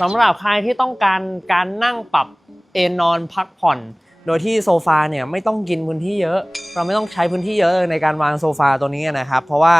สำหรับใครที่ต้องการการนั่งปรับเอนนอนพักผ่อน โดยที่โซฟาเนี่ยไม่ต้องกินพื้นที่เยอะ เราไม่ต้องใช้พื้นที่เยอะเลยในการวางโซฟาตัวนี้นะครับ เพราะว่า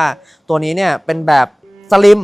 ตัวนี้เนี่ยเป็นแบบสลิม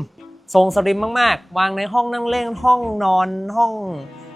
ทรงสลิมมากๆ วางในห้องนั่งเล่นห้องนอนห้อง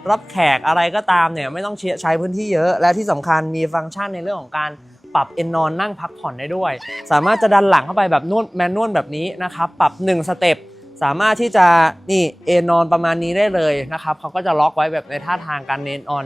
รับแขกอะไรก็ตามเนี่ยไม่ต้องใช้พื้นที่เยอะ และที่สำคัญมีฟังก์ชันในเรื่องของการปรับเอนนอนนั่งพักผ่อนได้ด้วย สามารถจะดันหลังเข้าไปแบบนวดแมนนวลแบบนี้นะครับ ปรับ 1 สเต็ป สามารถที่จะนี่เอนนอนประมาณนี้ได้เลยนะครับเขาก็จะล็อกไว้แบบในท่าทางการเอนนอน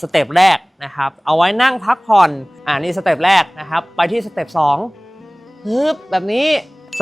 สเต็ปแรกนะครับ เอาไว้นั่งพักผ่อนอ่านี่สเต็ปแรกนะครับ ไปที่สเต็ป2ฮึบแบบนี้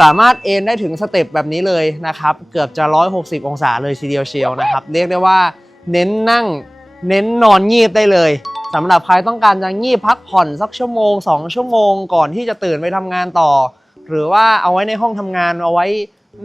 สามารถเอนได้ถึงสเต็ปแบบนี้เลยนะครับ เกือบจะ 160 องศาเลยทีเดียวเชียวนะครับ เรียกได้ว่าเน้นนั่งเน้นนอนงีบได้เลยสำหรับใครต้องการจะงีบพักผ่อนสักชั่วโมง 2 ชั่วโมงก่อนที่จะตื่นไปทำงานต่อ หรือว่าเอาไว้ในห้องทำงานเอาไว้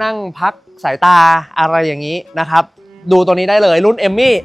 นั่งพักสายตาอะไรอย่างนี้นะครับ ดูตัวนี้ได้เลยรุ่นเอมมี่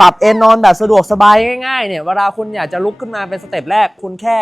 ปรับเอนนอนแบบสะดวกสบายง่ายๆเนี่ยเวลาคุณอยากจะลุกขึ้นมาเป็นสเต็ปแรก คุณแค่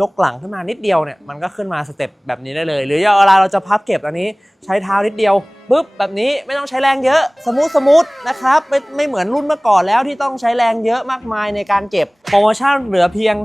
ยกหลังขึ้นมานิดเดียวเนี่ยมันก็ขึ้นมาสเต็ปแบบนี้ได้เลย หรือเวลาเราจะพับเก็บอันนี้ใช้เท้านิดเดียวปุ๊บแบบนี้ไม่ต้องใช้แรงเยอะสมูทสมูทนะครับไม่ไม่เหมือนรุ่นเมื่อก่อนแล้วที่ต้องใช้แรงเยอะมากมายในการเก็บโปรโมชั่นเหลือเพียง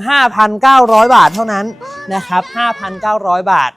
5,900 บาทเท่านั้นนะครับ5,900 บาท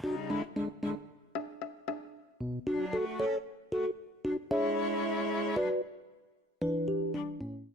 Thank you.